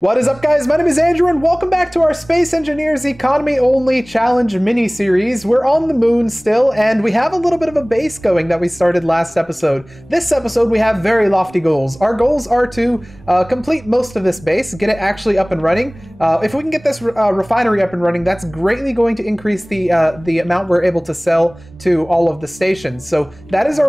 What is up guys, my name is Andrew and welcome back to our Space Engineers Economy Only Challenge mini-series. We're on the moon still and we have a little bit of a base going that we started last episode. This episode we have very lofty goals. Our goals are to uh, complete most of this base, get it actually up and running. Uh, if we can get this uh, refinery up and running, that's greatly going to increase the, uh, the amount we're able to sell to all of the stations. So that is our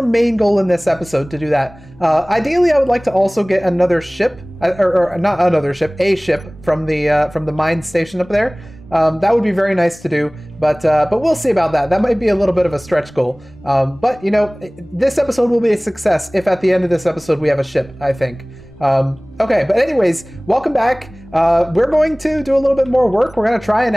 main goal in this episode to do that. Uh, ideally, I would like to also get another ship, or, or not another ship, a ship from the uh, from the mine station up there. Um, that would be very nice to do, but uh, but we'll see about that. That might be a little bit of a stretch goal. Um, but you know, this episode will be a success if at the end of this episode we have a ship. I think. Um, okay, but anyways, welcome back. Uh, we're going to do a little bit more work. We're going to try and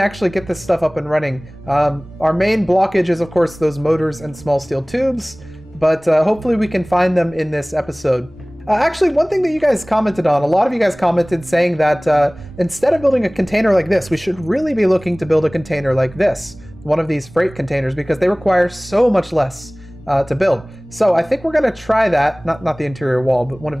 actually get this stuff up and running. Um, our main blockage is, of course, those motors and small steel tubes but uh, hopefully we can find them in this episode. Uh, actually, one thing that you guys commented on, a lot of you guys commented saying that uh, instead of building a container like this, we should really be looking to build a container like this, one of these freight containers, because they require so much less uh, to build. So I think we're going to try that, not, not the interior wall, but one of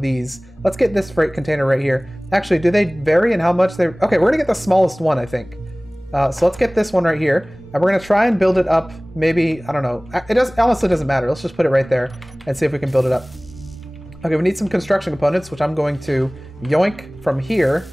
these. Let's get this freight container right here. Actually, do they vary in how much they... Okay, we're to get the smallest one, I think. Uh, so let's get this one right here. And we're going to try and build it up, maybe, I don't know. It does honestly doesn't matter. Let's just put it right there and see if we can build it up. Okay, we need some construction components, which I'm going to yoink from here.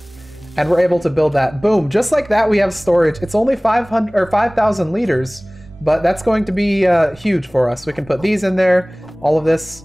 And we're able to build that. Boom, just like that we have storage. It's only 500 or 5,000 liters, but that's going to be uh, huge for us. We can put these in there, all of this.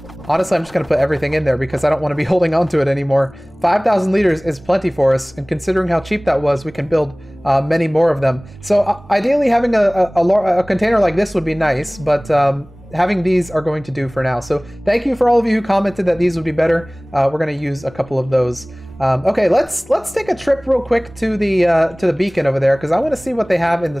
Honestly, I'm just going to put everything in there because I don't want to be holding on to it anymore. 5,000 liters is plenty for us, and considering how cheap that was, we can build uh, many more of them. So uh, ideally having a, a, a, a, container like this would be nice, but um, having these are going to do for now. So thank you for all of you who commented that these would be better. Uh, we're going to use a couple of those. Um, okay, let's let's take a trip real quick to the uh, to the beacon over there because I want to see what they have in the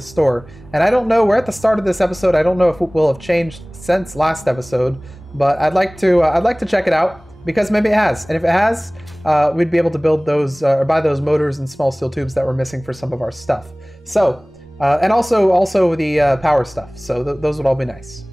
store. And I don't know. We're at the start of this episode. I don't know if it will have changed since last episode, but I'd like to uh, I'd like to check it out because maybe it has. And if it has, uh, we'd be able to build those uh, or buy those motors and small steel tubes that were missing for some of our stuff. So, uh, and also also the uh, power stuff. So th those would all be nice.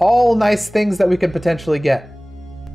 All nice things that we could potentially get.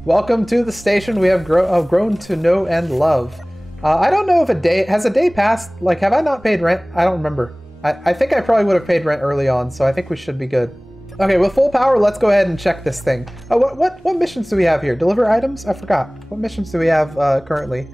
Welcome to the station we have uh, grown to know and love. Uh, I don't know if a day has a day passed. Like, have I not paid rent? I don't remember. I, I think I probably would have paid rent early on, so I think we should be good. Okay, with full power, let's go ahead and check this thing. Oh, what, what, what missions do we have here? Deliver items? I forgot. What missions do we have uh, currently?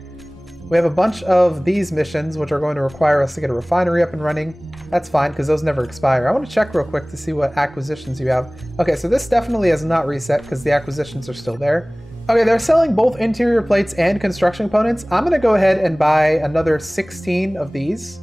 We have a bunch of these missions, which are going to require us to get a refinery up and running. That's fine, because those never expire. I want to check real quick to see what acquisitions you have. Okay, so this definitely has not reset, because the acquisitions are still there. Okay, they're selling both interior plates and construction components. I'm going to go ahead and buy another 16 of these.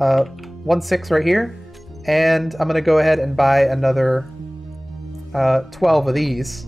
Uh, one six right here. And I'm going to go ahead and buy another uh, 12 of these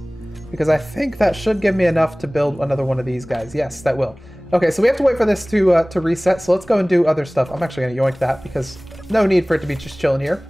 because I think that should give me enough to build another one of these guys. Yes, that will. Okay, so we have to wait for this to uh, to reset, so let's go and do other stuff. I'm actually going to yoink that because no need for it to be just chilling here.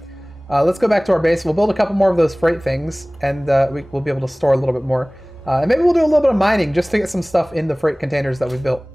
Uh, let's go back to our base. We'll build a couple more of those freight things, and uh, we, will be able to store a little bit more. Uh, and maybe we'll do a little bit of mining just to get some stuff in the freight containers that we built.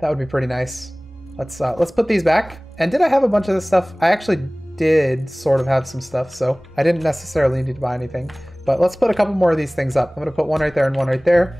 That would be pretty nice. Let's uh, let's put these back. And did I have a bunch of this stuff? I actually did sort of have some stuff, so I didn't necessarily need to buy anything. But let's put a couple more of these things up. I'm going to put one right there and one right there.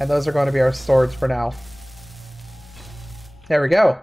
And those are going to be our storage for now. There we go.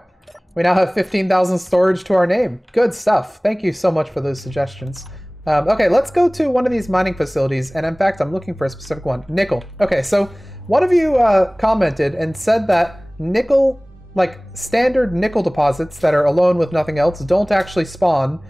We now have 15,000 storage to our name. Good stuff. Thank you so much for those suggestions. Um, okay, let's go to one of these mining facilities. And in fact, I'm looking for a specific one. Nickel. Okay, so one of you uh, commented and said that nickel, like standard nickel deposits that are alone with nothing else, don't actually spawn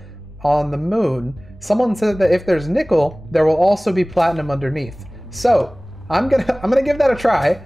on the moon. Someone said that if there's nickel, there will also be platinum underneath. So I'm gonna I'm gonna give that a try.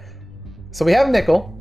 So we have nickel,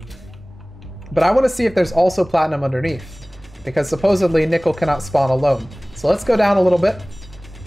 but I want to see if there's also platinum underneath, because supposedly nickel cannot spawn alone. So let's go down a little bit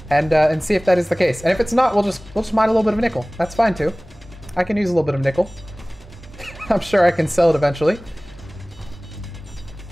and uh, and see if that is the case. And if it's not, we'll just we'll just mine a little bit of nickel. That's fine too. I can use a little bit of nickel. I'm sure I can sell it eventually.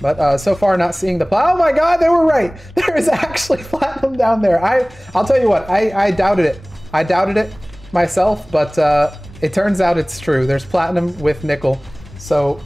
But uh, so far, not seeing the plow. Oh my God, they were right. There is actually platinum down there. I, I'll tell you what, I, I doubted it. I doubted it myself, but uh, it turns out it's true. There's platinum with nickel. So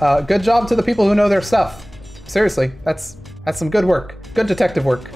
uh, good job to the people who know their stuff. Seriously, that's that's some good work. Good detective work.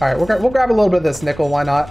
All right, we'll, we'll grab a little bit of this nickel. Why not?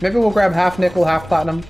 Maybe we'll grab half nickel, half platinum.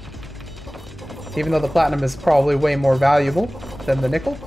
Even though the platinum is probably way more valuable than the nickel.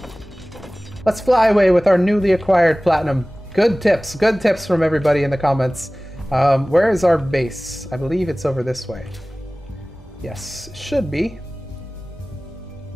let's fly away with our newly acquired platinum. Good tips, good tips from everybody in the comments. Um, where is our base? I believe it's over this way. Yes, should be.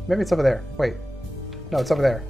Maybe it's over there. Wait. No, it's over there.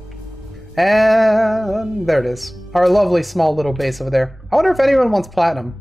And there it is. Our lovely small little base over there. I wonder if anyone wants platinum.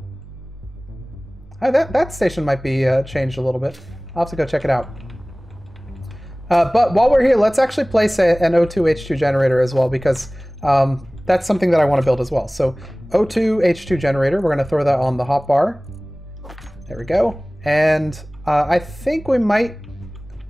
Oh, that, that station might be uh, changed a little bit. I'll have to go check it out. Uh, but while we're here, let's actually place a, an O2H2 generator as well because um, that's something that I want to build as well. So O2H2 generator, we're going to throw that on the hotbar. There we go. And uh, I think we might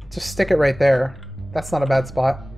just stick it right there. That's not a bad spot.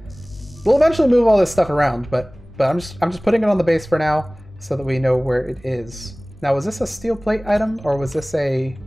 We'll eventually move all this stuff around, but but I'm just I'm just putting it on the base for now so that we know where it is. Now, was this a steel plate item or was this a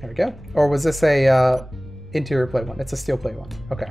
there we go. Or was this a uh, interior plate one? It's a steel plate one. Okay.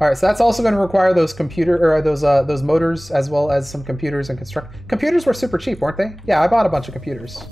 All right, so that's also going to require those computer or those uh, those motors as well as some computers and construct. Computers were super cheap, weren't they? Yeah, I bought a bunch of computers.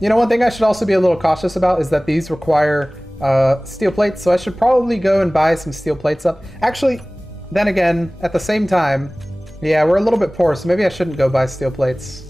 You know, one thing I should also be a little cautious about is that these require uh, steel plates, so I should probably go and buy some steel plates up. Actually, then again, at the same time, yeah, we're a little bit poor, so maybe I shouldn't go buy steel plates.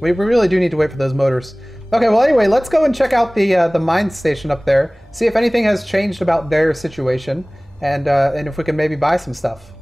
We, really do need to wait for those motors. Okay, well anyway, let's go and check out the uh, the mine station up there, see if anything has changed about their situation, and uh, and if we can maybe buy some stuff.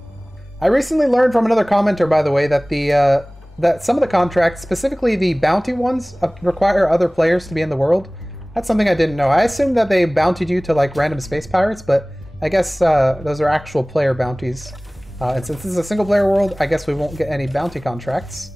I recently learned from another commenter, by the way, that the uh, that some of the contracts, specifically the bounty ones, uh, require other players to be in the world. That's something I didn't know. I assumed that they bountied you to like random space pirates, but I guess uh, those are actual player bounties. Uh, and since this is a single player world, I guess we won't get any bounty contracts.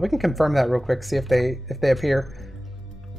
we can confirm that real quick, see if they if they appear.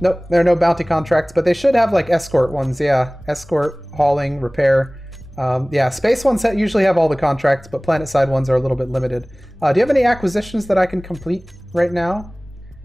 Nope, there are no bounty contracts, but they should have like escort ones, yeah. Escort, hauling, repair. Um, yeah, space ones usually have all the contracts, but planet side ones are a little bit limited. Uh, do you have any acquisitions that I can complete right now?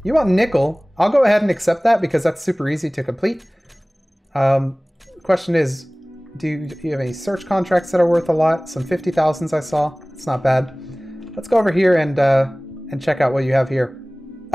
You want nickel. I'll go ahead and accept that because that's super easy to complete. Um, question is, do you, do you have any search contracts that are worth a lot? Some 50,000s I saw. It's not bad. Let's go over here and, uh, and check out what you have here.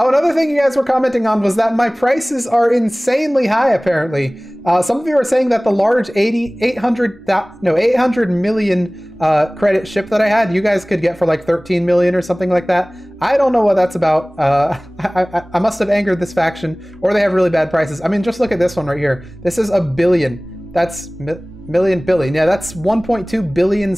Oh, another thing you guys were commenting on was that my prices are insanely high, apparently. Uh, some of you are saying that the large 80, 800, no, 800 million uh, credit ship that I had, you guys could get for like 13 million or something like that. I don't know what that's about. Uh, I, I, must have angered this faction, or they have really bad prices. I mean, just look at this one right here. This is a billion. That's mi million billion. Yeah, that's 1.2 billion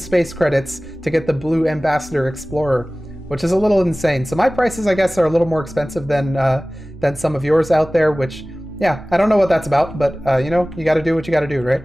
space credits to get the Blue Ambassador Explorer which is a little insane. So my prices, I guess, are a little more expensive than uh, than some of yours out there. Which, yeah, I don't know what that's about, but uh, you know, you got to do what you got to do, right?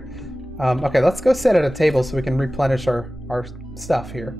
Um, okay, let's go sit at a table so we can replenish our our stuff here,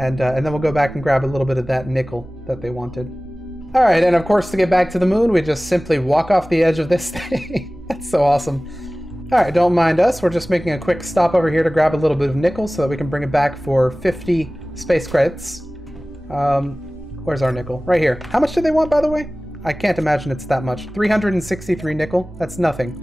and uh, and then we'll go back and grab a little bit of that nickel that they wanted. All right, and of course, to get back to the moon, we just simply walk off the edge of this thing. That's so awesome. All right, don't mind us. We're just making a quick stop over here to grab a little bit of nickel so that we can bring it back for 50 space credits. Um, where's our nickel? Right here. How much do they want, by the way? I can't imagine it's that much. 363 nickel. That's nothing.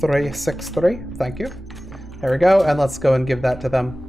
363. Thank you. There we go. And let's go and give that to them.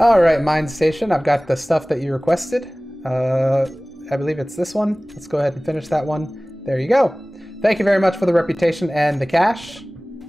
All right, mine station. I've got the stuff that you requested. Uh, I believe it's this one. Let's go ahead and finish that one. There you go. Thank you very much for the reputation and the cash.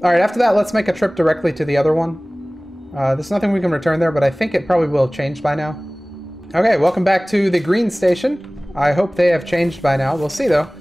All right, after that, let's make a trip directly to the other one. Uh, there's nothing we can return there, but I think it probably will have changed by now. Okay, welcome back to the green station. I hope they have changed by now. We'll see, though.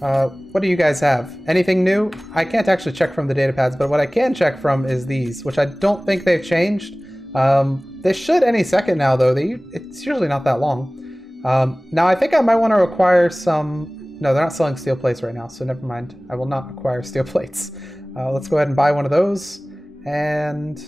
Uh, what do you guys have? Anything new? I can't actually check from the data pads, but what I can check from is these, which I don't think they've changed. Um, they should any second now, though. They, it's usually not that long. Um, now, I think I might want to acquire some... No, they're not selling steel plates right now, so never mind. I will not acquire steel plates. Uh, let's go ahead and buy one of those. And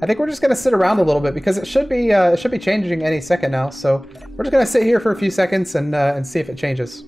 I think we're just going to sit around a little bit because it should be uh, it should be changing any second now. So we're just going to sit here for a few seconds and uh, and see if it changes.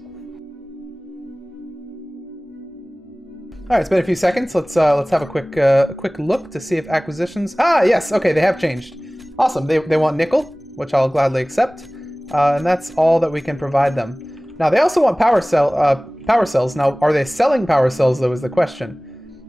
All right, it's been a few seconds. Let's uh, let's have a quick uh, quick look to see if acquisitions. Ah, yes. Okay, they have changed. Awesome. They they want nickel, which I'll gladly accept, uh, and that's all that we can provide them. Now they also want power cell uh, power cells. Now, are they selling power cells? Though is the question.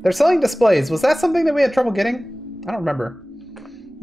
They're selling displays. Was that something that we had trouble getting? I don't remember.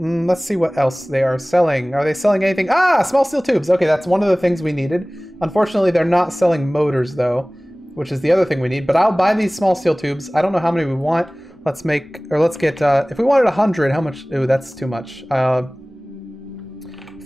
Mm, let's see what else they are selling. Are they selling anything? Ah, small steel tubes. Okay, that's one of the things we needed. Unfortunately, they're not selling motors, though, which is the other thing we need. But I'll buy these small steel tubes. I don't know how many we want. Let's make, or let's get, uh, if we wanted 100, how much? Ooh, that's too much. Uh,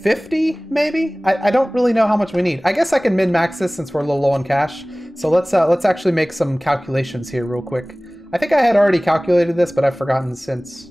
50 maybe? I, I don't really know how much we need. I guess I can min-max this since we're a little low on cash. So let's uh, let's actually make some calculations here real quick. I think I had already calculated this, but I've forgotten since.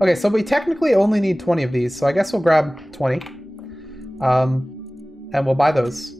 Okay, so we technically only need 20 of these, so I guess we'll grab 20. Um, and we'll buy those.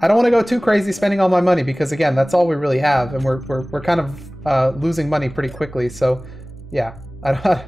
I don't want to go too crazy spending all my money because, again, that's all we really have, and we're, we're, we're kind of uh, losing money pretty quickly, so yeah, I don't,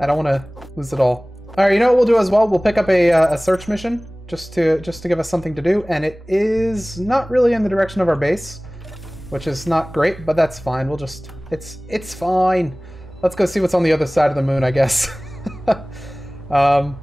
I don't want to lose it all. All right, you know what we'll do as well? We'll pick up a, uh, a search mission just to just to give us something to do, and it is not really in the direction of our base, which is not great, but that's fine. We'll just it's it's fine. Let's go see what's on the other side of the moon, I guess. um,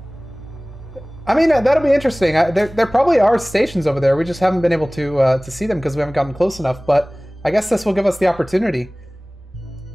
I mean, that'll be interesting. I, there, there probably are stations over there. We just haven't been able to uh, to see them because we haven't gotten close enough. But I guess this will give us the opportunity.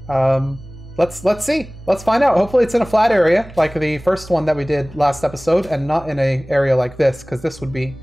Um, let's let's see. Let's find out. Hopefully, it's in a flat area like the first one that we did last episode, and not in a area like this because this would be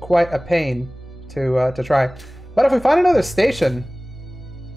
quite a pain to uh, to try. But if we find another station,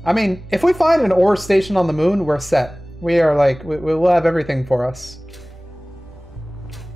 I mean, if we find an ore station on the moon, we're set. We are like we, we'll have everything for us.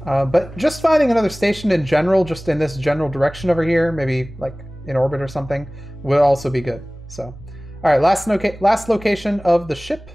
Uh, but just finding another station in general, just in this general direction over here, maybe like in orbit or something, would also be good. So, all right, last, loca last location of the ship.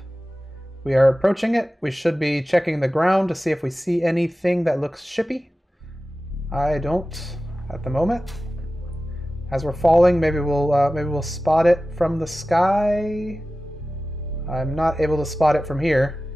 We are approaching it. We should be checking the ground to see if we see anything that looks shippy. I don't at the moment. As we're falling, maybe we'll uh, maybe we'll spot it from the sky. I'm not able to spot it from here.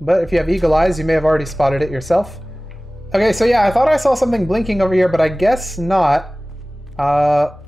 But if you have eagle eyes, you may have already spotted it yourself. Okay, so yeah, I thought I saw something blinking over here, but I guess not. Uh,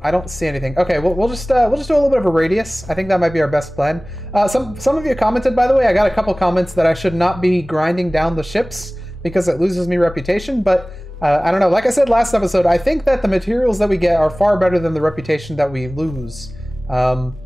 I don't see anything. Okay, we'll, we'll just uh, we'll just do a little bit of a radius. I think that might be our best plan. Uh, some some of you commented, by the way. I got a couple comments that I should not be grinding down the ships because it loses me reputation. But uh, I don't know. Like I said last episode, I think that the materials that we get are far better than the reputation that we lose. Um,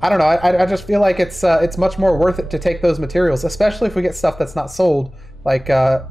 I don't know. I, I just feel like it's uh, it's much more worth it to take those materials, especially if we get stuff that's not sold, like uh,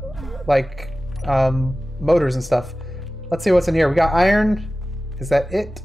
like um, motors and stuff. Let's see what's in here. We got iron. Is that it?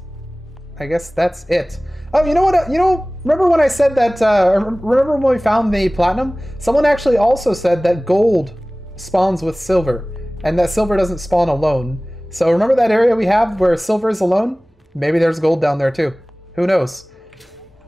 I guess that's it. Oh, you know what? Uh, you know, remember when I said that? Uh, remember when we found the platinum? Someone actually also said that gold spawns with silver, and that silver doesn't spawn alone. So remember that area we have where silver is alone? Maybe there's gold down there too. Who knows?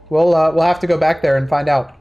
We'll uh, we'll have to go back there and find out.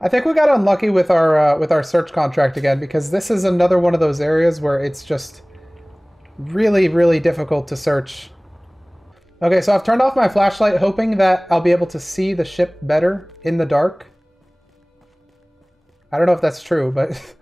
I think we got unlucky with our uh, with our search contract again because this is another one of those areas where it's just really really difficult to search. Okay, so I've turned off my flashlight hoping that I'll be able to see the ship better in the dark. I don't know if that's true, but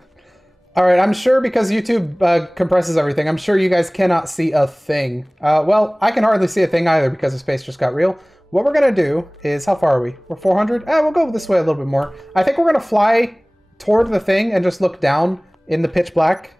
All right, I'm sure because YouTube uh, compresses everything, I'm sure you guys cannot see a thing. Uh, well, I can hardly see a thing either because the space just got real. What we're going to do is, how far are we? We're 400? Ah, we'll go this way a little bit more. I think we're going to fly toward the thing and just look down in the pitch black.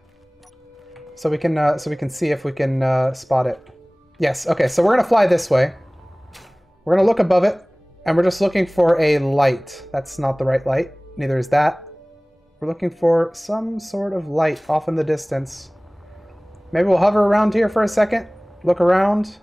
So we can, uh, so we can see if we can uh, spot it. Yes, okay, so we're going to fly this way. We're going to look above it, and we're just looking for a light. That's not the right light. Neither is that. We're looking for some sort of light off in the distance. Maybe we'll hover around here for a second, look around.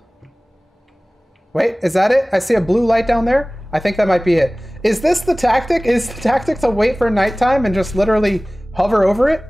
Wait, is that it? I see a blue light down there. I think that might be it. Is this the tactic? Is the tactic to wait for nighttime and just literally hover over it?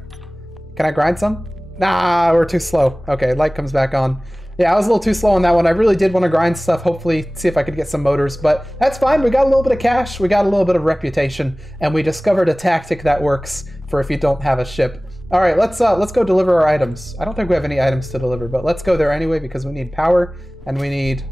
Can I grind some? Nah, we're too slow. Okay, light comes back on. Yeah, I was a little too slow on that one. I really did want to grind stuff, hopefully see if I could get some motors, but that's fine. We got a little bit of cash, we got a little bit of reputation, and we discovered a tactic that works for if you don't have a ship. All right, let's uh, let's go deliver our items. I don't think we have any items to deliver, but let's go there anyway because we need power and we need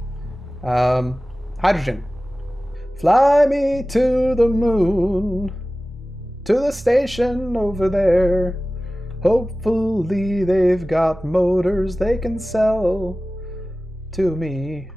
um, hydrogen. Fly me to the moon, to the station over there. Hopefully they've got motors they can sell to me.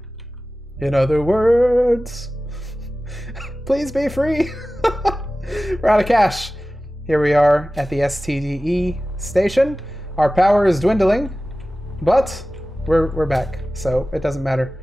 In other words, please be free. We're out of cash. Here we are at the STDE station. Our power is dwindling, but we're, we're back, so it doesn't matter.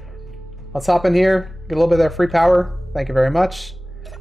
Let's hop in here, get a little bit of their free power. Thank you very much.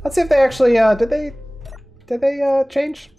Let's see if they actually, uh, did they, did they, uh, change?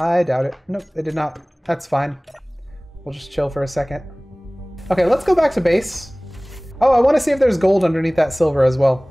I doubt it. Nope, they did not. That's fine. We'll just chill for a second. Okay, let's go back to base. Oh, I want to see if there's gold underneath that silver as well.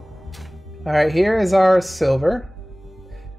All right, here is our silver.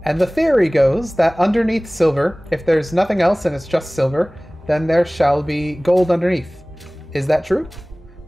And the theory goes that underneath silver, if there's nothing else and it's just silver, then there shall be gold underneath. Is that true?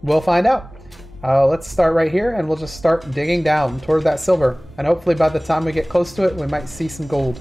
We'll find out. Uh, let's start right here and we'll just start digging down toward that silver. And hopefully by the time we get close to it, we might see some gold.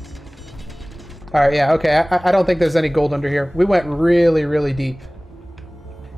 Alright, yeah, okay. I, I don't think there's any gold under here. We went really, really deep.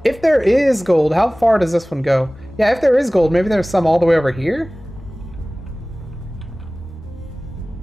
If there is gold, how far does this one go? Yeah, if there is gold, maybe there's some all the way over here?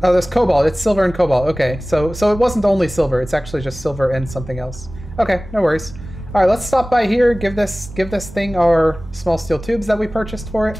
Oh, there's cobalt. It's silver and cobalt. Okay, so so it wasn't only silver. It's actually just silver and something else. Okay, no worries. All right, let's stop by here. Give this give this thing our small steel tubes that we purchased for it.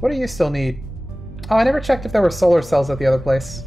What do you still need? Oh, I never checked if there were solar cells at the other place.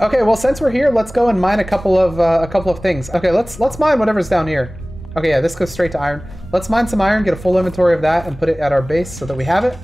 Okay, well since we're here, let's go and mine a couple of uh, a couple of things. Okay, let's let's mine whatever's down here. Okay, yeah, this goes straight to iron. Let's mine some iron, get a full inventory of that, and put it at our base so that we have it.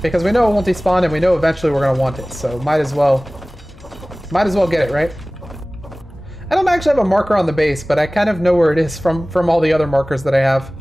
Because we know it won't despawn, and we know eventually we're gonna want it, so might as well, might as well get it, right? I don't actually have a marker on the base, but I kind of know where it is from from all the other markers that I have.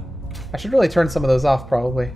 I should really turn some of those off, probably.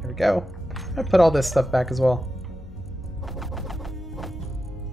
There we go. I put all this stuff back as well.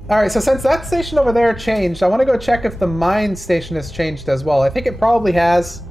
Alright, so since that station over there changed, I want to go check if the mine station has changed as well. I think it probably has.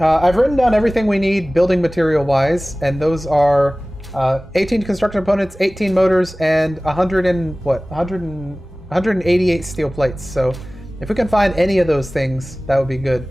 Uh, I've written down everything we need building material-wise, and those are uh, 18 construction components, 18 motors, and 100 and, what, 100 and, 188 steel plates. So if we can find any of those things, that would be good.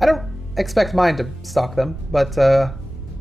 I don't expect mine to stock them, but, uh,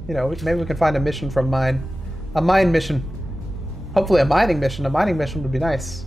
you know, maybe we can find a mission from mine. A mine mission. Hopefully a mining mission. A mining mission would be nice.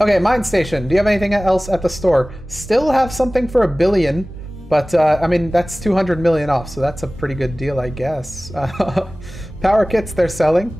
Okay, mine station. Do you have anything else at the store? Still have something for a billion, but uh, I mean, that's 200 million off, so that's a pretty good deal, I guess. Uh, power kits they're selling.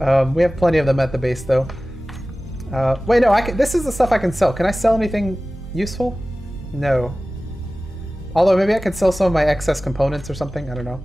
Um, we have plenty of them at the base, though. Uh, wait, no, I can, this is the stuff I can sell. Can I sell anything useful? No. Although maybe I could sell some of my excess components or something. I don't know.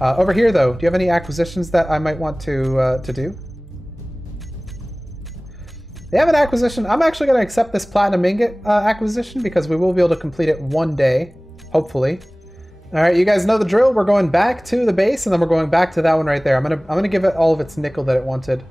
Uh, over here, though, do you have any acquisitions that I might want to uh, to do? They have an acquisition. I'm actually going to accept this platinum ingot uh, acquisition because we will be able to complete it one day, hopefully. All right, you guys know the drill. We're going back to the base, and then we're going back to that one right there. I'm gonna I'm gonna give it all of its nickel that it wanted.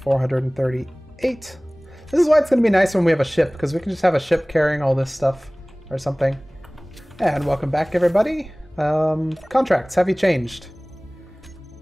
438. This is why it's gonna be nice when we have a ship because we can just have a ship carrying all this stuff or something. And welcome back, everybody. Um, contracts have you changed?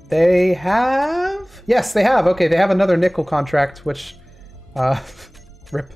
They have. Yes, they have. Okay, they have another nickel contract, which uh, rip.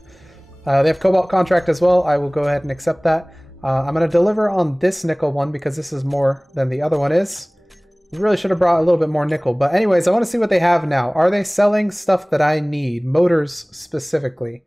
Uh, they have Cobalt contract as well. I will go ahead and accept that. Uh, I'm going to deliver on this nickel one because this is more than the other one is. Really should have brought a little bit more nickel. But anyways, I want to see what they have now. Are they selling stuff that I need? Motors specifically.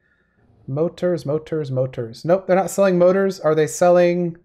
Motors, motors, motors. Nope, they're not selling motors. Are they selling...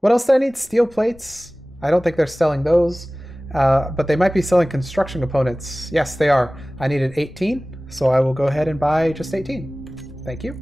What else do I need? Steel plates? I don't think they're selling those. Uh, but they might be selling construction components. Yes, they are. I needed 18. So I will go ahead and buy just 18. Thank you.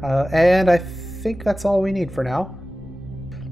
Uh, and I think that's all we need for now.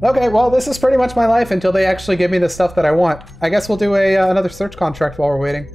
Okay, well, this is pretty much my life until they actually give me the stuff that I want. I guess we'll do a uh, another search contract while we're waiting.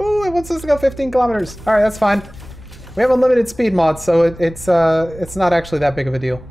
Ooh, it wants us to go 15 kilometers. All right, that's fine. We have unlimited speed mods, so it, it's uh, it's not actually that big of a deal.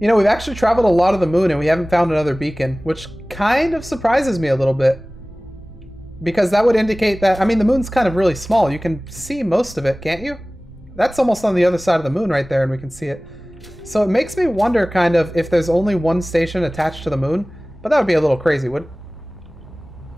You know, we've actually traveled a lot of the moon and we haven't found another beacon, which kind of surprises me a little bit because that would indicate that, I mean, the moon's kind of really small. You can see most of it, can't you? That's almost on the other side of the moon right there, and we can see it. So it makes me wonder, kind of, if there's only one station attached to the moon. But that would be a little crazy, would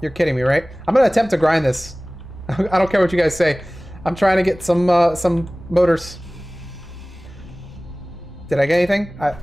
You're kidding me, right? I'm going to attempt to grind this. I don't care what you guys say. I'm trying to get some uh, some motors. Did I get anything? I,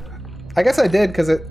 I guess I did, because it...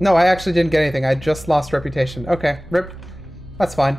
No, I actually didn't get anything. I just lost reputation. Okay, rip. That's fine.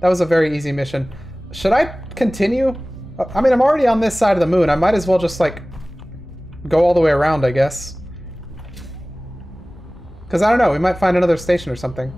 That was a very easy mission. Should I continue? I mean, I'm already on this side of the moon. I might as well just, like, go all the way around, I guess. Because, I don't know, we might find another station or something.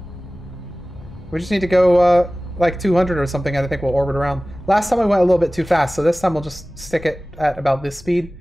We just need to go, uh, like, 200 or something, and I think we'll orbit around. Last time we went a little bit too fast, so this time we'll just stick it at about this speed,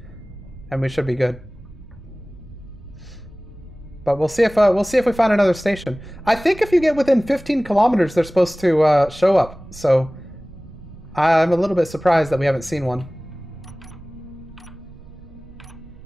and we should be good. But we'll see if uh, we'll see if we find another station. I think if you get within 15 kilometers, they're supposed to uh, show up. So I'm a little bit surprised that we haven't seen one.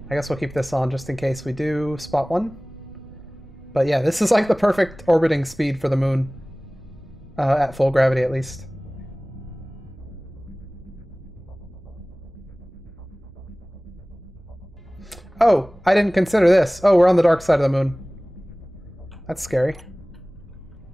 I guess we'll keep this on just in case we do spot one. But yeah, this is like the perfect orbiting speed for the moon. uh, at full gravity at least. Oh, I didn't consider this. Oh, we're on the dark side of the moon. That's scary.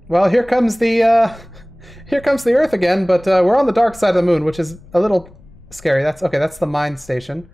Well, here comes the uh, here comes the Earth again, but uh, we're on the dark side of the moon, which is a little scary. That's okay. That's the mine station.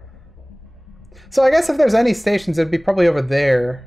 So I guess if there's any stations, it'd be probably over there.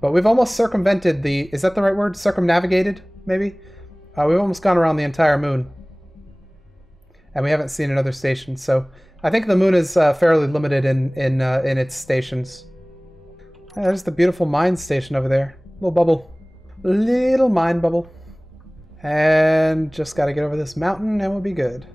But we've almost circumvented the... Is that the right word? Circumnavigated, maybe? Uh, we've almost gone around the entire moon. And we haven't seen another station, so... I think the moon is uh, fairly limited in, in, uh, in its stations. there's the beautiful mine station over there. Little bubble. Little mine bubble. And just gotta get over this mountain and we'll be good.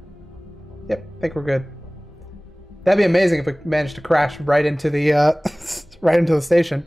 Yep, I think we're good. That'd be amazing if we managed to crash right into the uh, right into the station.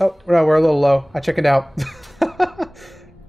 Oh no, we're a little low. I chickened out. but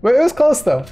it was close though.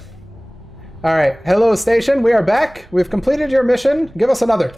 All right, hello station. We are back. We've completed your mission. Give us another.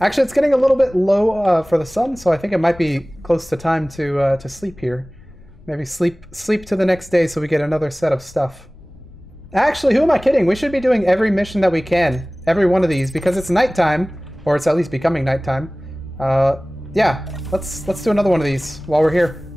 Actually, it's getting a little bit low uh, for the sun, so I think it might be close to time to uh, to sleep here. Maybe sleep sleep to the next day so we get another set of stuff. Actually, who am I kidding? We should be doing every mission that we can. Every one of these, because it's nighttime, or it's at least becoming nighttime. Uh, yeah, let's let's do another one of these while we're here.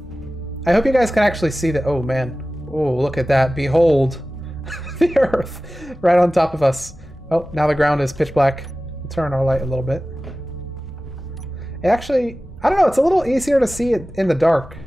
I hope you guys can actually see that. Oh, man. Oh, look at that. Behold the Earth right on top of us. Oh, now the ground is pitch black. We'll turn our light a little bit. It actually, I don't know, it's a little easier to see it in the dark.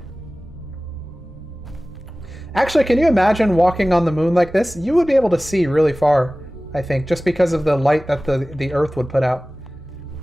Actually, can you imagine walking on the moon like this? You would be able to see really far, I think, just because of the light that the, the Earth would put out.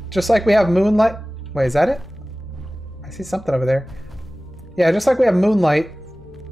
Just like we have moonlight. Wait, is that it? I see something over there. Yeah, just like we have moonlight,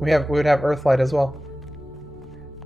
we have we would have Earthlight as well.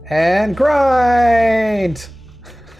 And grind!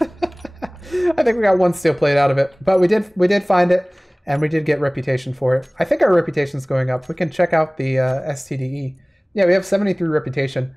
I think we got one steel plate out of it, but we did we did find it, and we did get reputation for it. I think our reputation's going up. We can check out the uh, STDE. Yeah, we have 73 reputation.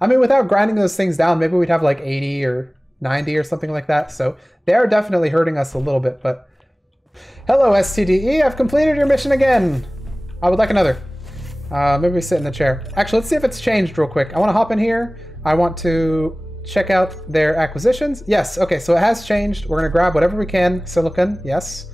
I mean, without grinding those things down, maybe we'd have like 80 or 90 or something like that. So they are definitely hurting us a little bit, but... Hello, STDE. I've completed your mission again. I would like another. Uh, maybe sit in the chair. Actually, let's see if it's changed real quick. I want to hop in here. I want to check out their acquisitions. Yes, okay, so it has changed. We're going to grab whatever we can. Silicon, yes.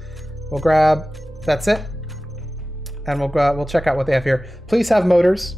We'll grab... That's it. And we'll, uh, we'll check out what they have here. Please have motors.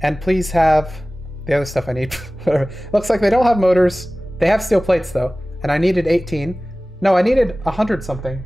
And please have the other stuff I need. Looks like they don't have motors. They have steel plates though, and I needed 18. No, I needed 100 something.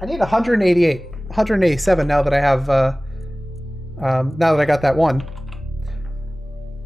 I need 188, 187 now that I have, uh, um, now that I got that one.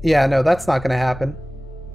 Yeah, no, that's not going to happen.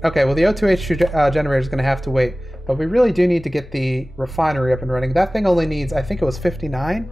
Okay, well the O2H2 uh, generator is going to have to wait, but we really do need to get the refinery up and running. That thing only needs, I think it was 59?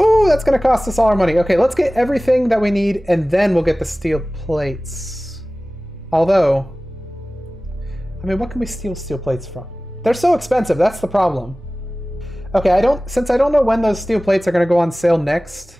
Ooh, that's gonna cost us all our money. Okay, let's get everything that we need and then we'll get the steel plates. Although, I mean, what can we steal steel plates from? They're so expensive, that's the problem. Okay, I don't, since I don't know when those steel plates are gonna go on sale next,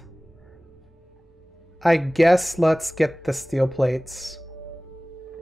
I guess let's get the steel plates.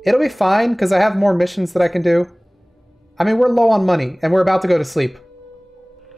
It'll be fine, because I have more missions that I can do. I mean, we're low on money, and we're about to go to sleep.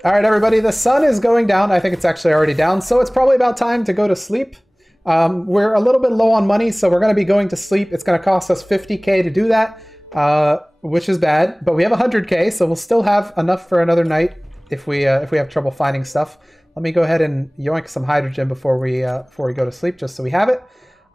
All right, everybody, the sun is going down. I think it's actually already down, so it's probably about time to go to sleep. Um, we're a little bit low on money, so we're going to be going to sleep. It's going to cost us 50k to do that, uh, which is bad. But we have 100k, so we'll still have enough for another night if we uh, if we have trouble finding stuff. Let me go ahead and yoink some hydrogen before we uh, before we go to sleep, just so we have it.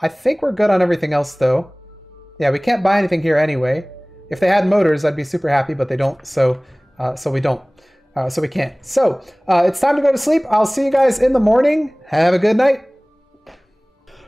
I think we're good on everything else, though. Yeah, we can't buy anything here anyway. If they had motors, I'd be super happy, but they don't, so uh, so we don't. Uh, so we can't. So uh, it's time to go to sleep. I'll see you guys in the morning. Have a good night.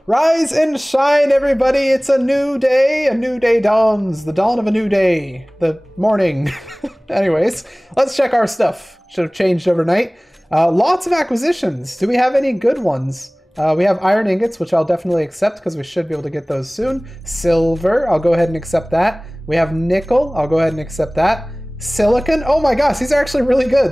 Rise and shine, everybody. It's a new day. A new day dawns. The dawn of a new day. The morning. Anyways, let's check our stuff. Should have changed overnight. Uh, lots of acquisitions. Do we have any good ones? Uh, we have iron ingots, which I'll definitely accept because we should be able to get those soon. Silver, I'll go ahead and accept that. We have nickel, I'll go ahead and accept that. Silicon. Oh my gosh, these are actually really good.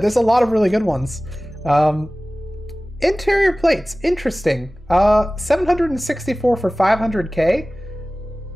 There's a lot of really good ones. Um, interior plates. Interesting. Uh, 764 for 500k.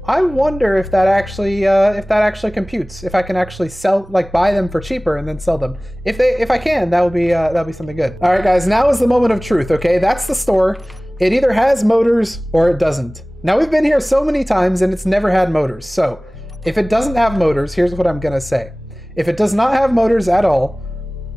I wonder if that actually uh, if that actually computes. If I can actually sell like buy them for cheaper and then sell them. If they if I can, that would be uh, that would be something good. All right, guys. Now is the moment of truth. Okay, that's the store. it either has motors or it doesn't. Now we've been here so many times and it's never had motors. So if it doesn't have motors, here's what I'm gonna say. If it does not have motors at all,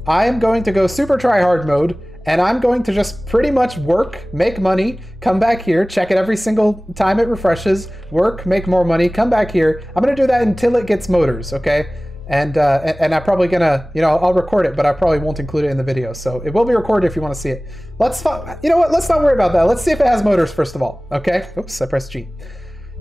I am going to go super try hard mode and I'm going to just pretty much work, make money, come back here, check it every single time it refreshes, work, make more money, come back here. I'm gonna do that until it gets motors, okay? And, uh, and I'm probably gonna, you know, I'll record it, but I probably won't include it in the video. So it will be recorded if you want to see it. Let's, you know what? Let's not worry about that. Let's see if it has motors first of all. Okay. Oops, I pressed G.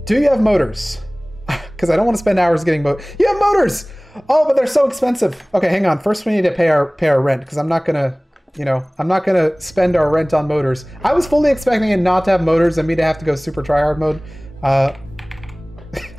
Do you have motors? Because I don't want to spend hours getting motors. You have motors. Oh, but they're so expensive. Okay, hang on. First, we need to pay our pay our rent because I'm not gonna, you know, I'm not gonna spend our rent on motors. I was fully expecting it not to have motors and me to have to go super tryhard mode. Uh,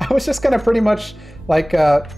I was just gonna pretty much like. Uh,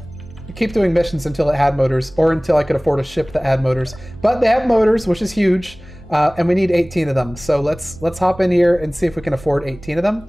keep doing missions until it had motors or until I could afford a ship that had motors. But they have motors, which is huge, uh, and we need 18 of them. So let's let's hop in here and see if we can afford 18 of them.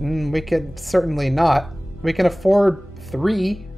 Mm, we could certainly not. We can afford three,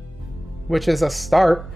which is a start.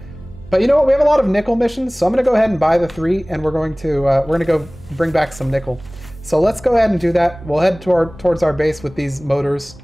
But you know what? We have a lot of nickel missions, so I'm going to go ahead and buy the three, and we're going to uh, we're going to go bring back some nickel. So let's go ahead and do that. We'll head toward towards our base with these motors.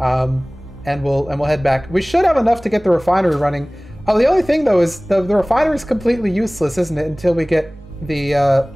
Um, and we'll and we'll head back. We should have enough to get the refinery running. Oh, the only thing though is the the refinery is completely useless, isn't it? Until we get the uh,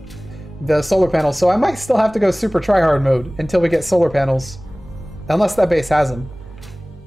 the solar panels. So I might still have to go super tryhard mode until we get solar panels, unless that base has them.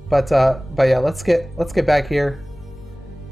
But uh, but yeah, let's get let's get back here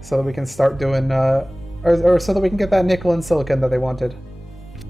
so that we can start doing uh, or, or so that we can get that nickel and silicon that they wanted.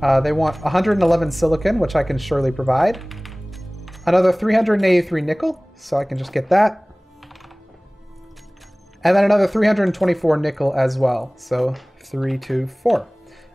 Uh, they want 111 silicon, which I can surely provide. Another 383 nickel, so I can just get that. And then another 324 nickel as well. So three, two, four.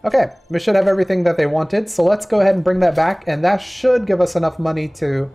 Okay, we should have everything that they wanted. So let's go ahead and bring that back, and that should give us enough money to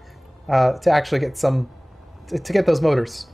uh, to actually get some to, to get those motors.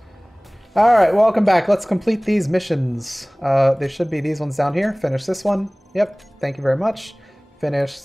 All right, welcome back. Let's complete these missions. Uh, they should be these ones down here. Finish this one. Yep. Thank you very much. Finish.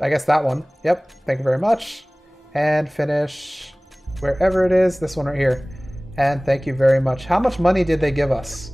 I guess that one. Yep. Thank you very much and finish wherever it is, this one right here. And thank you very much. How much money did they give us?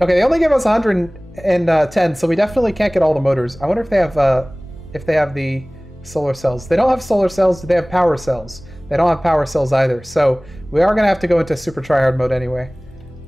Okay, they only give us 110, so we definitely can't get all the motors. I wonder if they have uh, if they have the solar cells. They don't have solar cells, Do they have power cells. They don't have power cells either, so we are going to have to go into super tryhard mode anyway.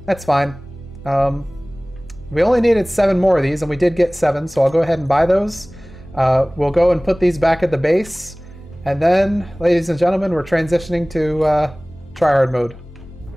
That's fine. Um, we only needed seven more of these, and we did get seven, so I'll go ahead and buy those. Uh, we'll go and put these back at the base. And then, ladies and gentlemen, we're transitioning to uh, tryhard mode.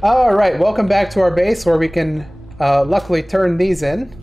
All right, welcome back to our base where we can uh, luckily turn these in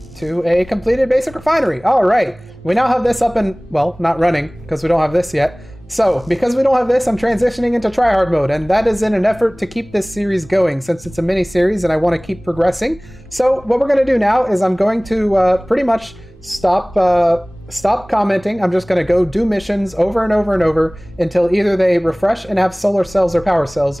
to a completed basic refinery. All right, we now have this up and, well, not running because we don't have this yet. So, because we don't have this, I'm transitioning into tryhard mode, and that is in an effort to keep this series going since it's a mini series and I want to keep progressing. So, what we're going to do now is I'm going to uh, pretty much stop uh, stop commenting. I'm just going to go do missions over and over and over until either they refresh and have solar cells or power cells,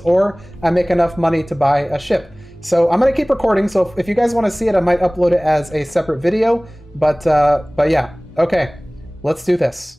or I make enough money to buy a ship. So I'm going to keep recording. So if, if you guys want to see it, I might upload it as a separate video. But uh, but yeah, okay, let's do this.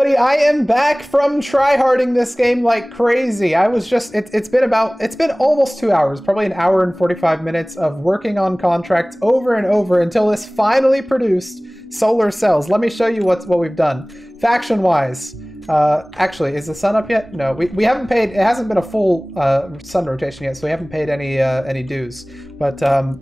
Everybody, I am back from tryharding this game like crazy. I was just, it, has been about, it's been almost two hours, probably an hour and 45 minutes of working on contracts over and over until this finally produced solar cells. Let me show you what's, what we've done. Faction-wise, uh, actually, is the sun up yet? No, we, we haven't paid, it hasn't been a full uh, sun rotation yet, so we haven't paid any, uh, any dues. But um,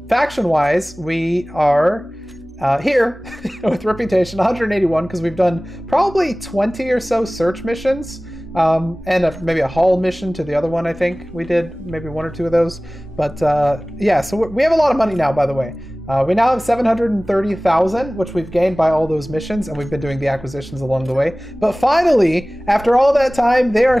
faction-wise, we are uh, here, with reputation 181, because we've done probably 20 or so search missions. Um, and a, maybe a haul mission to the other one, I think we did maybe one or two of those. But uh, yeah, so we have a lot of money now, by the way. Uh, we now have 730,000, which we've gained by all those missions, and we've been doing the acquisitions along the way. But finally, after all that time, they are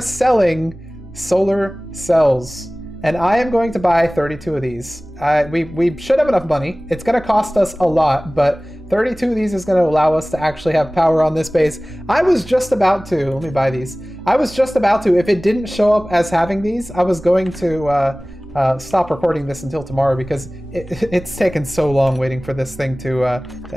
selling solar cells. And I am going to buy 32 of these. Uh, we, we should have enough money. It's going to cost us a lot, but 32 of these is going to allow us to actually have power on this base. I was just about to, let me buy these. I was just about to, if it didn't show up as having these, I was going to uh, uh, stop recording this until tomorrow because it, it's taken so long waiting for this thing to, uh, to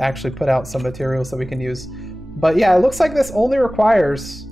actually put out some materials that we can use. But yeah, it looks like this only requires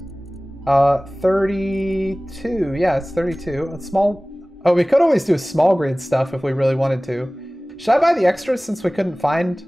uh, 32. Yeah, it's 32. A small. Oh, we could always do small grid stuff if we really wanted to. Should I buy the extras since we couldn't find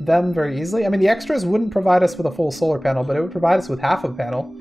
them very easily? I mean, the extras wouldn't provide us with a full solar panel, but it would provide us with half a panel.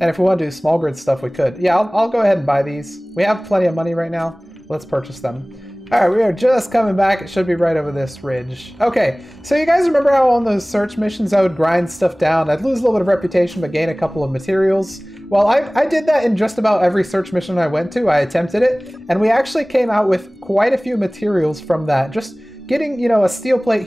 And if we want to do small grid stuff, we could. Yeah, I'll, I'll go ahead and buy these. We have plenty of money right now. Let's purchase them. All right, we are just coming back. It should be right over this ridge. Okay, so you guys remember how on those search missions I would grind stuff down? I'd lose a little bit of reputation, but gain a couple of materials. Well, I, I did that in just about every search mission I went to. I attempted it, and we actually came out with quite a few materials from that. Just getting, you know, a steel plate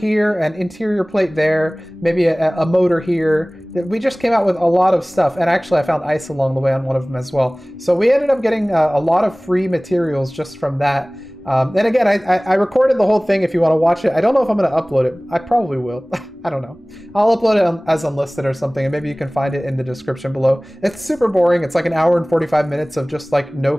here, an interior plate there, maybe a, a, motor here. We just came out with a lot of stuff, and actually I found ice along the way on one of them as well. So we ended up getting a, a lot of free materials just from that. Um, and again, I, I, recorded the whole thing if you want to watch it. I don't know if I'm going to upload it. I probably will. I don't know. I'll upload it as unlisted or something, and maybe you can find it in the description below. It's super boring. It's like an hour and 45 minutes of just like no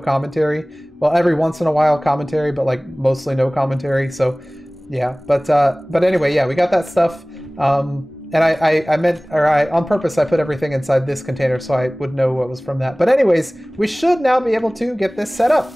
commentary. Well, every once in a while commentary, but like mostly no commentary. So yeah, but uh, but anyway, yeah, we got that stuff. Um, and I, I, I meant, or I, on purpose, I put everything inside this container so I would know what was from that. But anyways, we should now be able to get this set up.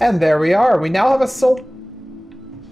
And there we are. We now have a sol...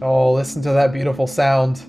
Oh, listen to that beautiful sound.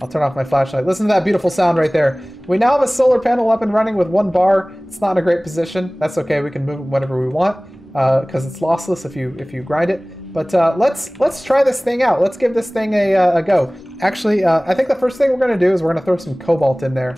I'll turn off my flashlight. Listen to that beautiful sound right there. We now have a solar panel up and running with one bar. It's not in a great position. That's okay. We can move it whenever we want because uh, it's lossless if you if you grind it. But uh, let's let's try this thing out. Let's give this thing a, uh, a go. Actually, uh, I think the first thing we're going to do is we're going to throw some cobalt in there.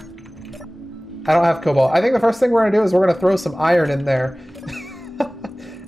I don't have cobalt. I think the first thing we're going to do is we're going to throw some iron in there.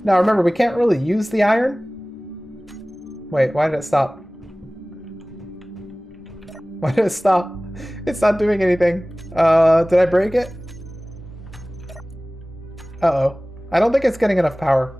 Now remember, we can't really use the iron. Wait, why did it stop? Why did it stop? It's not doing anything. Uh, did I break it? Uh-oh. I don't think it's getting enough power.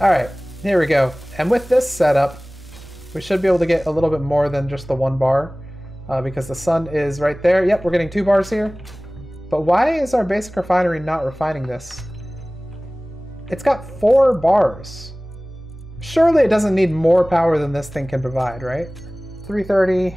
All right, here we go. And with this setup, we should be able to get a little bit more than just the one bar uh, because the sun is right there. Yep, we're getting two bars here. But why is our basic refinery not refining this? It's got four bars. Surely it doesn't need more power than this thing can provide, right? 330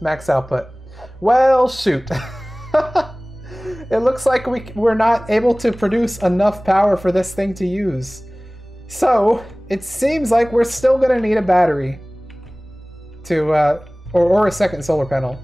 max output. Well, shoot. it looks like we, we're not able to produce enough power for this thing to use. So, it seems like we're still going to need a battery to, uh, or, or a second solar panel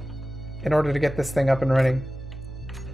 in order to get this thing up and running.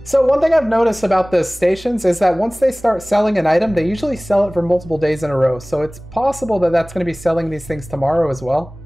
So one thing I've noticed about the stations is that once they start selling an item, they usually sell it for multiple days in a row. So it's possible that that's going to be selling these things tomorrow as well.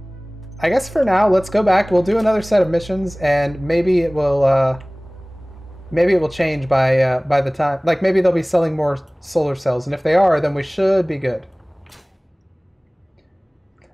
I guess for now, let's go back. We'll do another set of missions, and maybe it will uh, maybe it will change by uh, by the time. Like maybe they'll be selling more solar cells, and if they are, then we should be good.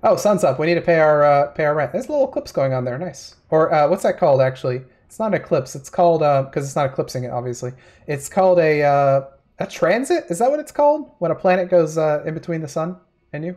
Oh, sun's up. We need to pay our uh, pay our rent. There's a little eclipse going on there. Nice. Or uh, what's that called? Actually, it's not an eclipse. It's called because uh, it's not eclipsing it. Obviously, it's called a uh, a transit. Is that what it's called? When a planet goes uh, in between the sun and you.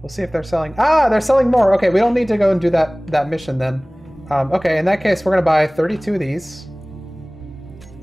We'll see if they're selling. Ah, they're selling more. Okay, we don't need to go and do that that mission then. Um, okay, in that case, we're gonna buy 32 of these.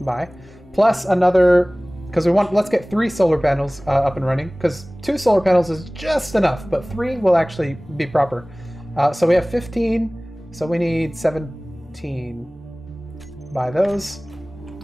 Buy. Plus another, because we want, let's get three solar panels uh, up and running, because two solar panels is just enough, but three will actually be proper. Uh, so we have 15, so we need 17. Buy those.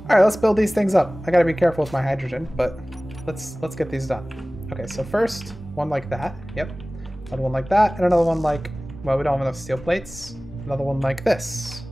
All right, let's build these things up. I gotta be careful with my hydrogen, but let's let's get these done. Okay, so first, one like that. Yep. Another one like that, and another one like, well, we don't have enough steel plates. Another one like this.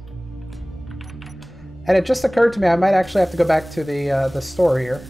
And it just occurred to me I might actually have to go back to the, uh, the store here.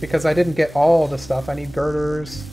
Because I didn't get all the stuff. I need girders,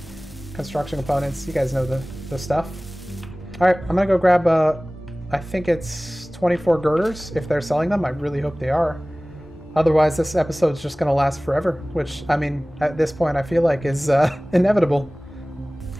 construction components. You guys know the, the stuff. Alright, I'm gonna go grab, uh, I think it's 24 girders, if they're selling them. I really hope they are. Otherwise, this episode's just gonna last forever, which, I mean, at this point, I feel like is uh, inevitable.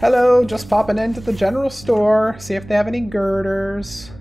Hello, just popping into the general store, see if they have any girders.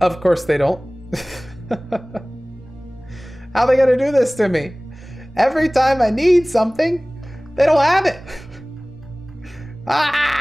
Of course they don't. How are they gonna do this to me? Every time I need something, they don't have it. ah!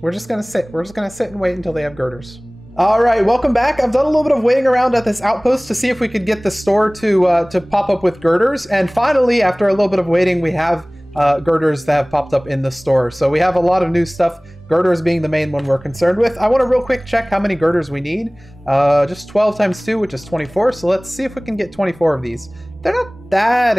We're just gonna sit. We're just gonna sit and wait until they have girders. All right, welcome back. I've done a little bit of waiting around at this outpost to see if we could get the store to uh, to pop up with girders, and finally, after a little bit of waiting, we have uh, girders that have popped up in the store. So we have a lot of new stuff. Girders being the main one we're concerned with. I want to real quick check how many girders we need. Uh, just 12 times 2, which is 24. So let's see if we can get 24 of these. They're not that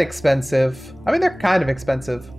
expensive. I mean, they're kind of expensive.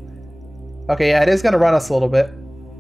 Okay, yeah, it is going to run us a little bit.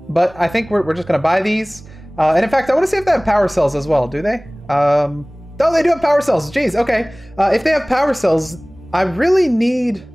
But I think we're, we're just going to buy these. Uh, and in fact, I want to see if they have power cells as well. Do they? Um, oh, they do have power cells. Jeez, okay. Uh, if they have power cells, I really need...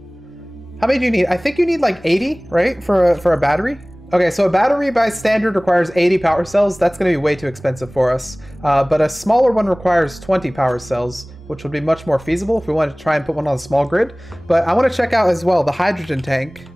How many do you need? I think you need like 80, right? For a, for a battery? Okay, so a battery by standard requires 80 power cells. That's going to be way too expensive for us. Uh, but a smaller one requires 20 power cells, which would be much more feasible if we wanted to try and put one on a small grid. But I want to check out as well the hydrogen tank,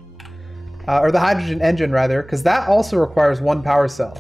uh, or the hydrogen engine rather, because that also requires one power cell.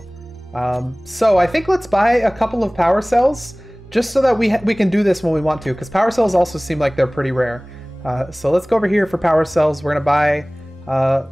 Um, so I think let's buy a couple of power cells just so that we we can do this when we want to, because power cells also seem like they're pretty rare. Uh, so let's go over here for power cells. We're gonna buy. Uh,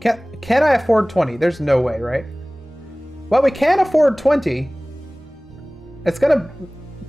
can can I afford 20? There's no way, right? Well, we can afford 20. It's gonna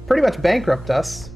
pretty much bankrupt us.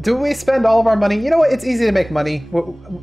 Do we spend all of our money? You know what? It's easy to make money,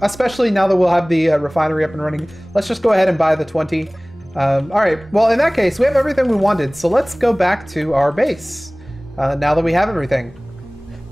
especially now that we'll have the uh, refinery up and running. Let's just go ahead and buy the 20. Um, all right, well, in that case, we have everything we wanted, so let's go back to our base uh, now that we have everything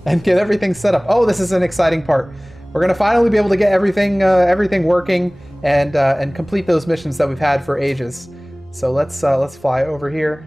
and get everything set up. Oh, this is an exciting part. We're gonna finally be able to get everything uh, everything working and uh, and complete those missions that we've had for ages. So let's uh, let's fly over here.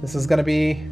This is gonna be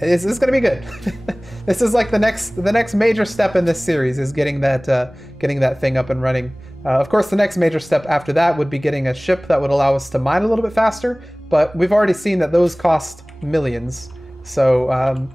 this is gonna be good. this is like the next the next major step in this series is getting that uh, getting that thing up and running. Uh, of course, the next major step after that would be getting a ship that would allow us to mine a little bit faster. But we've already seen that those cost millions. So, um,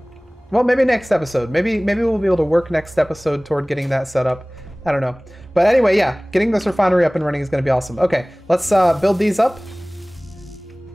well, maybe next episode. Maybe maybe we'll be able to work next episode toward getting that set up. I don't know. But anyway, yeah, getting this refinery up and running is going to be awesome. Okay, let's uh, build these up.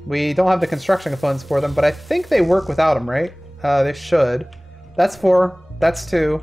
We don't have the construction funds for them, but I think they work without them, right? Uh, they should. That's four. That's two.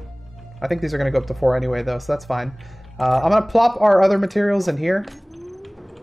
I think these are going to go up to four anyway, though, so that's fine. Uh, I'm going to plop our other materials in here.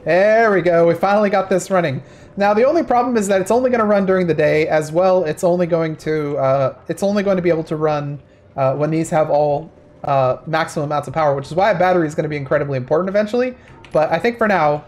There we go. We finally got this running. Now, the only problem is that it's only going to run during the day. As well, it's only going to uh, it's only going to be able to run uh, when these have all uh, maximum amounts of power, which is why a battery is going to be incredibly important eventually. But I think for now,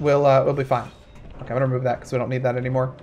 we'll uh, we'll be fine. Okay, I'm going to remove that because we don't need that anymore.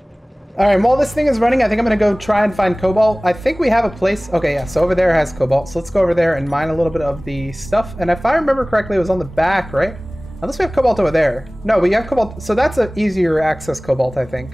All right, while this thing is running, I think I'm to go try and find cobalt. I think we have a place. Okay, yeah, so over there has cobalt. So let's go over there and mine a little bit of the stuff. And if I remember correctly, it was on the back, right? Unless we have cobalt over there. No, we have cobalt. So that's an easier access cobalt, I think.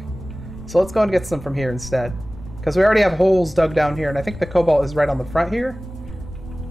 So let's go and get some from here instead. Because we already have holes dug down here, and I think the cobalt is right on the front here.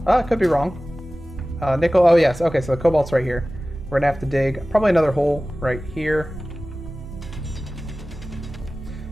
I could be wrong. Uh, nickel, oh yes, okay, so the cobalt's right here. We're gonna have to dig probably another hole right here.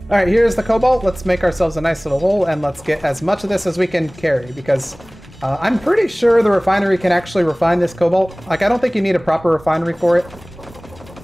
All right, here's the cobalt. Let's make ourselves a nice little hole and let's get as much of this as we can carry because uh, I'm pretty sure the refinery can actually refine this cobalt. Like, I don't think you need a proper refinery for it.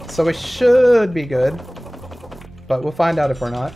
So we should be good, but we'll find out if we're not.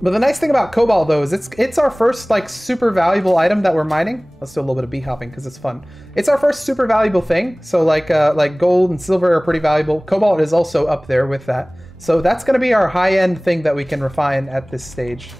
But the nice thing about cobalt though is it's it's our first like super valuable item that we're mining. Let's do a little bit of bee hopping because it's fun. It's our first super valuable thing. So like uh, like gold and silver are pretty valuable. Cobalt is also up there with that. So that's going to be our high-end thing that we can refine at this stage.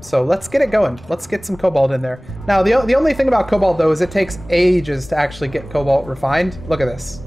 So let's get it going. Let's get some cobalt in there. Now, the, the only thing about cobalt, though, is it takes ages to actually get cobalt refined. Look at this.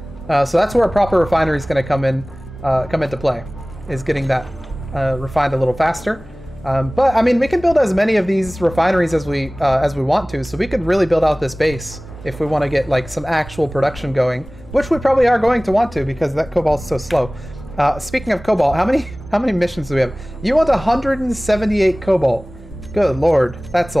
Uh, so that's where a proper refinery is going to come in, uh, come into play, is getting that uh, refined a little faster. Um, but I mean, we can build as many of these refineries as we uh, as we want to, so we could really build out this base if we want to get like some actual production going, which we probably are going to want to because that cobalt's so slow. Uh, speaking of cobalt, how many how many missions do we have? You want 178 cobalt. Good lord, that's a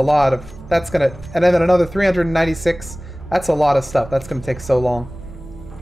lot of. That's gonna, and then another 396. That's a lot of stuff. That's gonna take so long.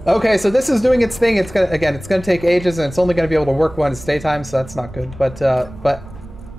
Okay, so this is doing its thing. It's gonna again, it's gonna take ages, and it's only gonna be able to work when it's daytime, so that's not good. But uh, but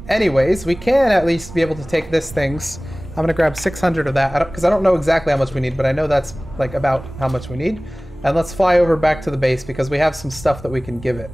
anyways, we can at least be able to take this things. I'm gonna grab 600 of that, because I, I, don't know exactly how much we need, but I know that's like about how much we need. And let's fly over back to the base because we have some stuff that we can give it.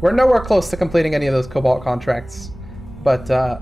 We're nowhere close to completing any of those Cobalt contracts, but uh,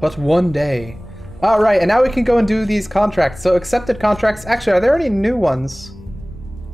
but one day. All right, and now we can go and do these contracts. So accepted contracts. Actually, are there any new ones?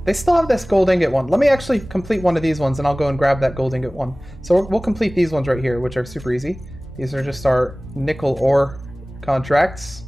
They still have this gold ingot one. Let me actually complete one of these ones and I'll go and grab that gold ingot one. So we'll complete these ones right here, which are super easy. These are just our nickel ore contracts.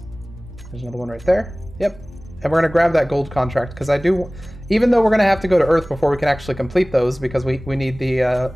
There's another one right there. Yep. And we're going to grab that gold contract because I do, even though we're going to have to go to Earth before we can actually complete those because we, we need the uh,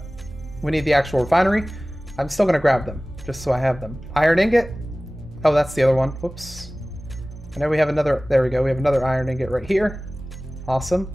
we need the actual refinery, I'm still going to grab them just so I have them. Iron ingot. Oh, that's the other one. Whoops. I know we have another, there we go. We have another iron ingot right here. Awesome.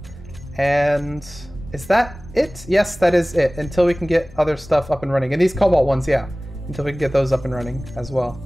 And is that it? Yes, that is it. Until we can get other stuff up and running. And these cobalt ones, yeah. Until we can get those up and running as well.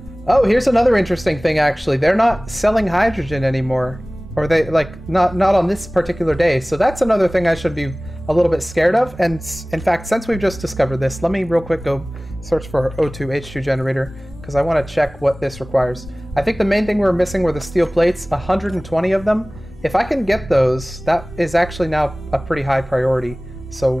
Oh, here's another interesting thing actually. They're not selling hydrogen anymore. Or they like not not on this particular day. So that's another thing I should be a little bit scared of. And in fact, since we've just discovered this, let me real quick go search for O2 H2 generator because I want to check what this requires. I think the main thing we are missing were the steel plates, 120 of them. If I can get those, that is actually now a pretty high priority. So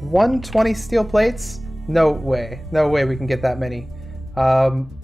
120 steel plates? No way. No way we can get that many. Um,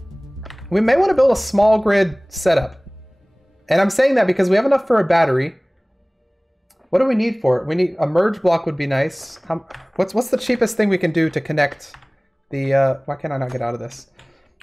we may want to build a small grid setup. And I'm saying that because we have enough for a battery. What do we need for it? We need a merge block would be nice. How, what's what's the cheapest thing we can do to connect the... Uh, why can't I not get out of this?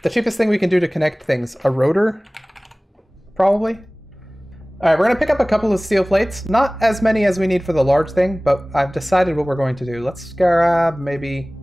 The cheapest thing we can do to connect things. A rotor? Probably. All right, we're going to pick up a couple of steel plates. Not as many as we need for the large thing, but I've decided what we're going to do. Let's grab maybe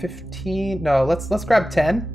15. No, let's let's grab 10.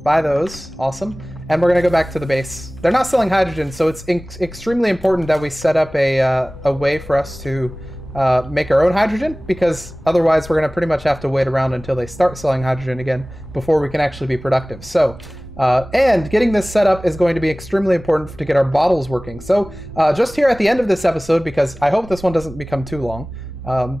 Buy those. Awesome. And we're going to go back to the base. They're not selling hydrogen, so it's extremely important that we set up a, uh, a way for us to uh, make our own hydrogen, because otherwise we're going to pretty much have to wait around until they start selling hydrogen again before we can actually be productive. So uh, and getting this set up is going to be extremely important to get our bottles working. So uh, just here at the end of this episode, because I hope this one doesn't become too long, um,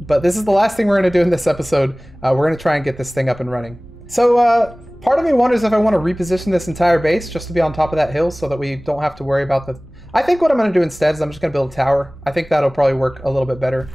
but this is the last thing we're going to do in this episode. Uh, we're going to try and get this thing up and running. So uh, part of me wonders if I want to reposition this entire base just to be on top of that hill so that we don't have to worry about the... I think what I'm going to do instead is I'm just going to build a tower. I think that'll probably work a little bit better.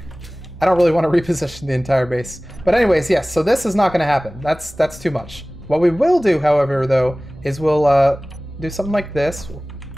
I don't really want to reposition the entire base. But anyways, yes, so this is not going to happen. That's, that's too much. What we will do, however, though, is we'll uh, do something like this.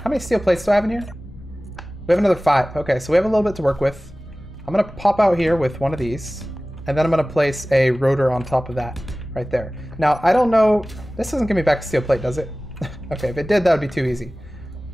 How many steel plates do I have in here? We have another five. Okay, so we have a little bit to work with. I'm going to pop out here with one of these, and then I'm going to place a rotor on top of that right there. Now, I don't know... This doesn't give me back steel plate, does it? okay, if it did, that would be too easy.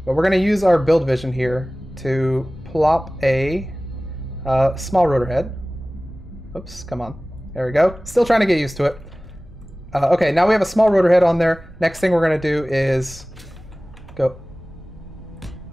But we're going to use our build vision here to plop a uh, small rotor head. Oops, come on. There we go. Still trying to get used to it. Uh, okay, now we have a small rotor head on there. Next thing we're going to do is go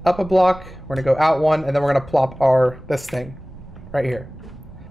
up a block. We're going to go out one, and then we're going to plop our this thing right here.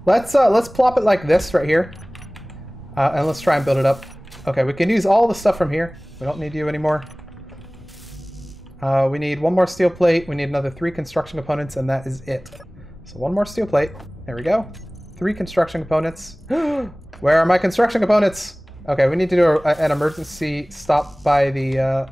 Let's uh, let's plop it like this right here, uh, and let's try and build it up. Okay, we can use all the stuff from here. We don't need you anymore. Uh, we need one more steel plate. We need another three construction components, and that is it. So one more steel plate. There we go. Three construction components. Where are my construction components? Okay, we need to do a, an emergency stop by the uh,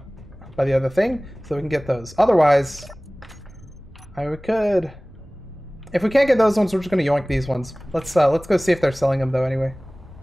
by the other thing so we can get those. Otherwise, I we could. If we can't get those ones, we're just gonna yoink these ones. Let's uh, let's go see if they're selling them though. Anyway.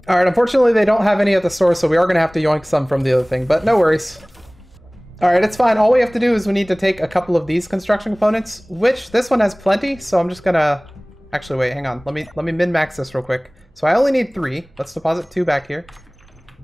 All right. Unfortunately, they don't have any at the store, so we are gonna have to yoink some from the other thing. But no worries. All right, it's fine. All we have to do is we need to take a couple of these construction components, which this one has plenty. So I'm just gonna. Actually, wait. Hang on. Let me let me min max this real quick. So I only need three. Let's deposit two back here.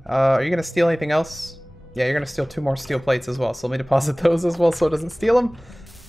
Uh, are you going to steal anything else? Yeah, you're going to steal two more steel plates as well. So let me deposit those as well so it doesn't steal them.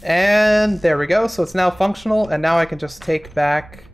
And there we go. So it's now functional. And now I can just take back...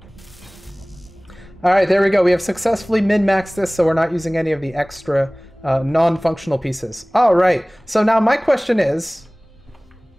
Alright, there we go. We have successfully min-maxed this, so we're not using any of the extra uh, non-functional pieces. Alright, so now my question is...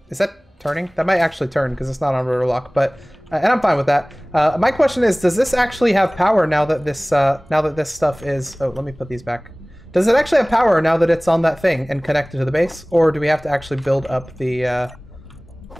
Is that turning? That might actually turn because it's not on rotor lock, but... Uh, and I'm fine with that. Uh, my question is, does this actually have power now that this uh, now that this stuff is... Oh, let me put these back. Does it actually have power now that it's on that thing and connected to the base? Or do we have to actually build up the uh,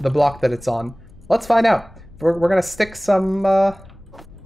the block that it's on? Let's find out. We're, we're to stick some...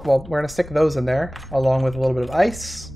Well, we're going to stick those in there, along with a little bit of ice.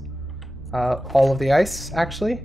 uh, all of the ice, actually.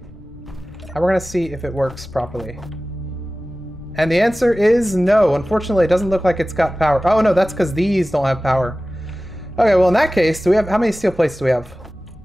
And we're going to see if it works properly. And the answer is no. Unfortunately, it doesn't look like it's got power. Oh, no, that's because these don't have power. Okay, well, in that case, do we have... How many steel plates do we have?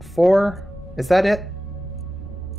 Four? Is that it?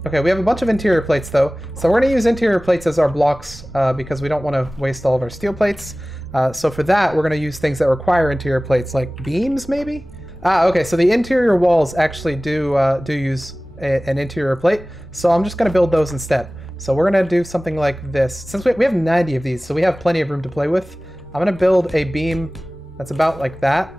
Okay, we have a bunch of interior plates, though. So we're going to use interior plates as our blocks uh, because we don't want to waste all of our steel plates. Uh, so for that, we're going to use things that require interior plates, like beams, maybe? Ah, okay, so the interior walls actually do, uh, do use a, an interior plate. So I'm just going to build those instead. So we're going to do something like this. Since we, we have 90 of these, so we have plenty of room to play with, I'm going to build a beam that's about like that.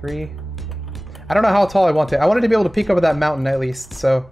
Three. I don't know how tall I want it. I wanted to be able to peek over that mountain at least, so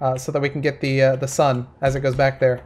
uh, so that we can get the uh, the sun as it goes back there.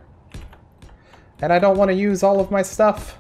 And I don't want to use all of my stuff.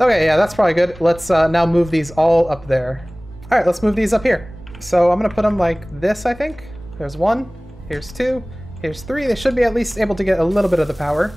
Okay, yeah, that's probably good. Let's uh, now move these all up there. All right, let's move these up here. So I'm gonna put them like this, I think. There's one, here's two, here's three. They should be at least able to get a little bit of the power.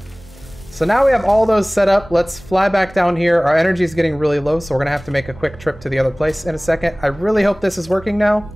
So now we have all those set up. Let's fly back down here. Our energy is getting really low, so we're gonna have to make a quick trip to the other place in a second. I really hope this is working now.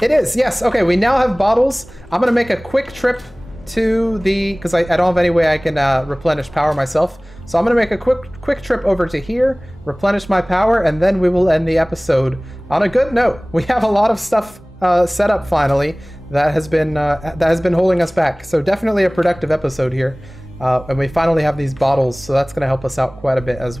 It is, yes. Okay, we now have bottles. I'm gonna make a quick trip to the, because I, I, don't have any way I can uh, replenish power myself. So I'm gonna make a quick quick trip over to here, replenish my power, and then we will end the episode on a good note. We have a lot of stuff uh, set up finally that has been uh, that has been holding us back. So definitely a productive episode here, uh, and we finally have these bottles, so that's gonna help us out quite a bit as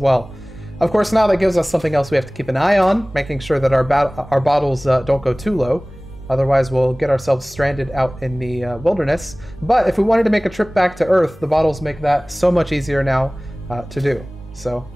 well. Of course, now that gives us something else we have to keep an eye on, making sure that our, our bottles uh, don't go too low. Otherwise, we'll get ourselves stranded out in the uh, wilderness. But if we wanted to make a trip back to Earth, the bottles make that so much easier now uh, to do. So,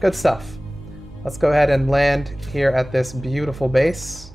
good stuff. Let's go ahead and land here at this beautiful base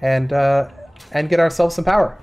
and, uh, and get ourselves some power.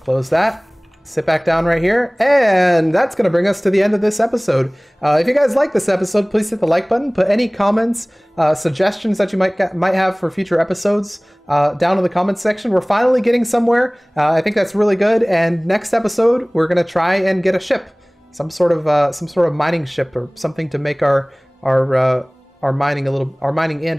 Close that sit back down right here. And that's going to bring us to the end of this episode. Uh, if you guys like this episode, please hit the like button. Put any comments, uh, suggestions that you might get, might have for future episodes uh, down in the comments section. We're finally getting somewhere. Uh, I think that's really good. And next episode, we're going to try and get a ship, some sort of uh, some sort of mining ship or something to make our our uh, our mining a little our mining and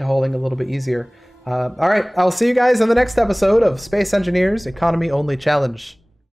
hauling a little bit easier. all right, I'll see you guys in the next episode of Space Engineers Economy Only Challenge.